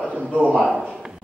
Facem două mari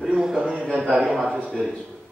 Primul că nu inventariem aceste riscuri.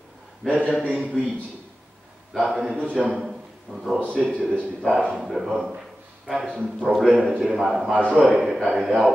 Mergem pe intuiție. Dacă ne ducem într-o secție de spital și întrebăm care sunt problemele cele mai majore pe care le au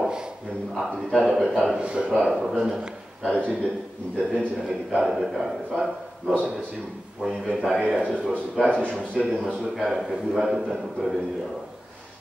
în activitatea pe care le desfășoară, probleme care țin de intervențiile medicale pe care le fac, nu o să găsim o inventariere a acestor situații și un set de măsuri care ar trebui luate pentru prevenirea lor.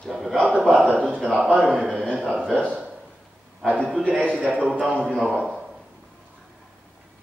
Iar pe de altă parte, atunci când apare un eveniment advers, atitudinea este de a căuta un vinovat.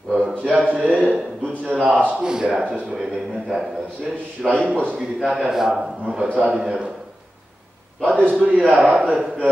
Uh, ceea ce duce la ascunderea acestor evenimente adverse și la imposibilitatea de a învăța din erori. Toate studiile arată că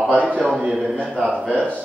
apariția unui eveniment advers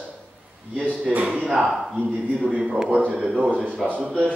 este vina individului în proporție de 20%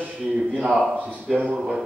și vina sistemului,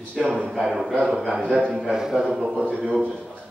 sistemului în care lucrează, organizației în care lucrează în proporție de 80%.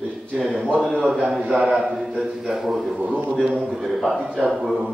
Deci ține de modul de organizare a activității de acolo, de volumul de muncă, de repartiția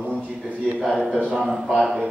muncii pe fiecare persoană în parte,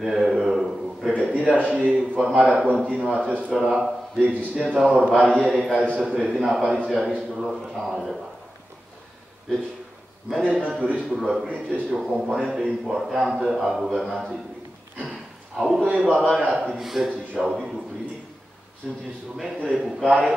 de uh, pregătirea și formarea continuă acestora, de existența unor bariere care să prevină apariția riscurilor și așa mai departe. Deci, managementul riscurilor clinice este o componentă importantă a guvernanței clinice. Autoevaluarea activității și auditul clinic sunt instrumentele cu care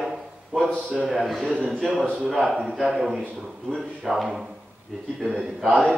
poți să realizezi în ce măsură activitatea unei structuri și a unei echipe medicale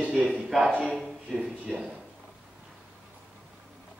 este eficace și eficientă.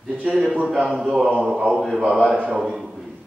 De ce le pun pe amândouă la un loc autoevaluarea și auditul clinic?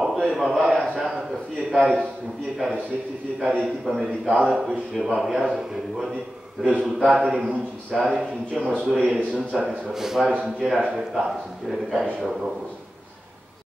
Autoevaluarea înseamnă că fiecare, în fiecare secție, fiecare echipă medicală își evaluează periodic rezultatele muncii sale și în ce măsură ele sunt satisfăcătoare, sunt cele așteptate, sunt cele pe care și le-au propus.